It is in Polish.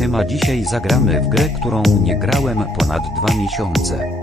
Siema dzisiaj zagramy w grę, którą nie grałem ponad dwa miesiące.